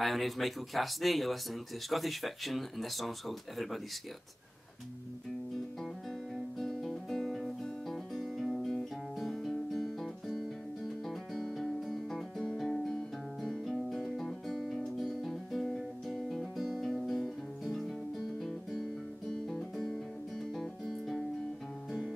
Hi, my name's Michael Cassidy. You're listening to Scottish Fiction, and this song's called Everybody's Scared.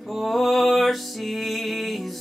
Four seasons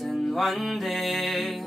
in one day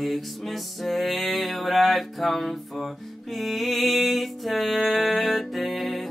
makes me say what I've come for. Breathe today,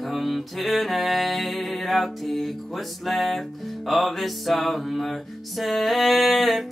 come tonight. I'll take what's left of this summer, setting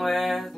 with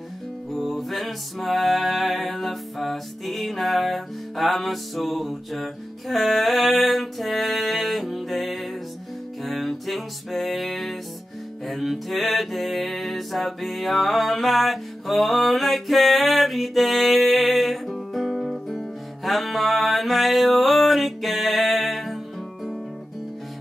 woven smile, a fast denial. I'm a soldier, counting days, counting space. In two days I'll be on my own like every day. I'm on my own again,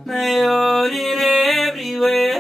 my own in every way.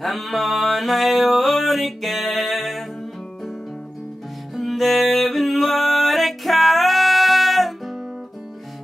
I'm on my own again, and doing what I can,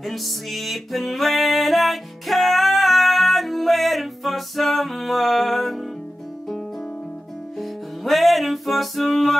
and sleeping when I can, For someone.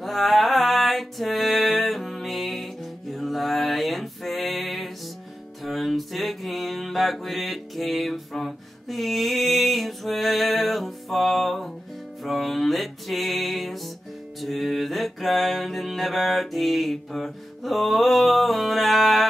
Lie to me, your lying face turns to green back where it came from. Leaves will fall from the trees to the ground and never deeper. Lone I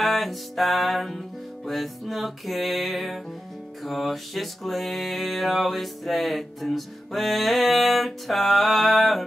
stand with no care. Cautious glare always threatens winter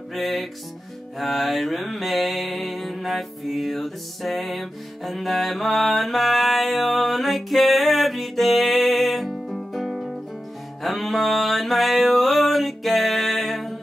breaks. I remain, I feel the same, and I'm on my own like every day. I'm on my own again,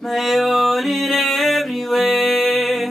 my own in every way.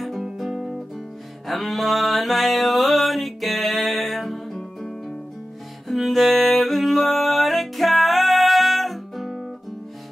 I'm on my own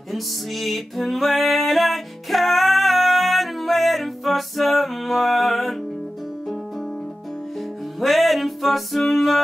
and sleeping when I can, and waiting for someone. I'm waiting for someone.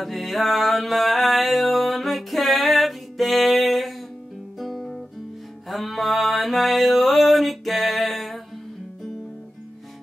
I'll be on my own like every day. I'm on my own again,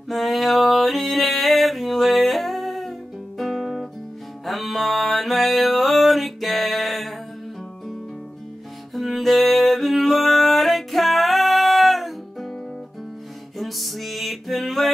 my own in every way. I'm on my own again. I'm doing what I can, and sleeping when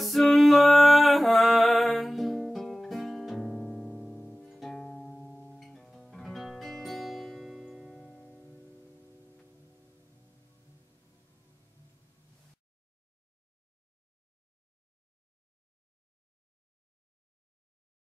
so